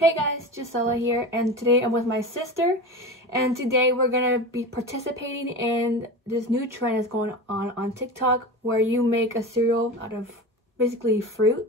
Gisela here and today I'm with my sister and today we're gonna be participating in this new trend that's going on on TikTok where you make a cereal out of basically fruit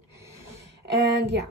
and yeah.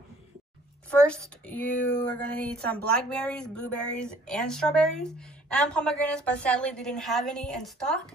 First you are gonna need some blackberries, blueberries, and strawberries and pomegranates but sadly they didn't have any in stock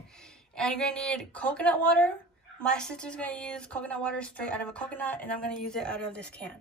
and you're gonna need coconut water. My sister's gonna use coconut water straight out of a coconut and I'm gonna use it out of this can.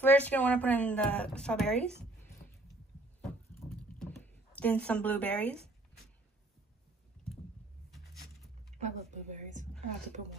First, you're gonna wanna put in the strawberries. Then some blueberries. I love blueberries. I have to put more.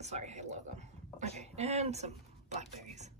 Sorry, I love them. Okay, and some blackberries.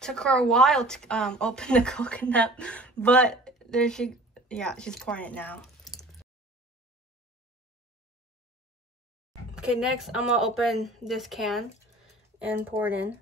Took her a while to um, open the coconut, but there she, yeah, she's pouring it now. Okay, next I'm gonna open this can and pour it in.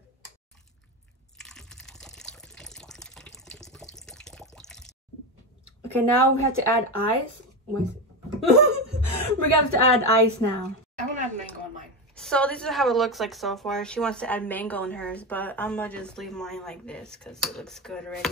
Okay, now we have to add ice. We're gonna have to add ice now. I want to add mango on mine. So this is how it looks like so far. She wants to add mango in hers, but I'm gonna just leave mine like this because it looks good already.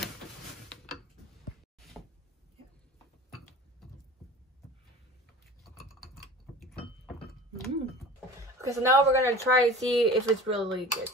Okay, so now we're gonna try and see if it's really good.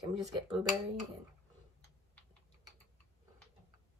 Can we just get blueberry? And...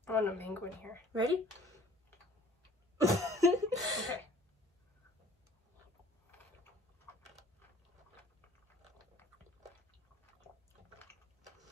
I want a mango in here. Ready? Okay.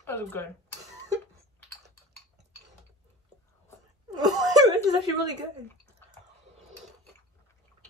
That was good. this is actually really good.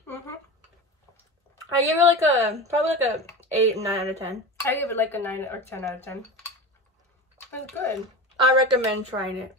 Mm-hmm. I give it like a probably like a eight, nine out of ten. I give it like a 9 or 10 out of 10. That's good. I recommend trying it.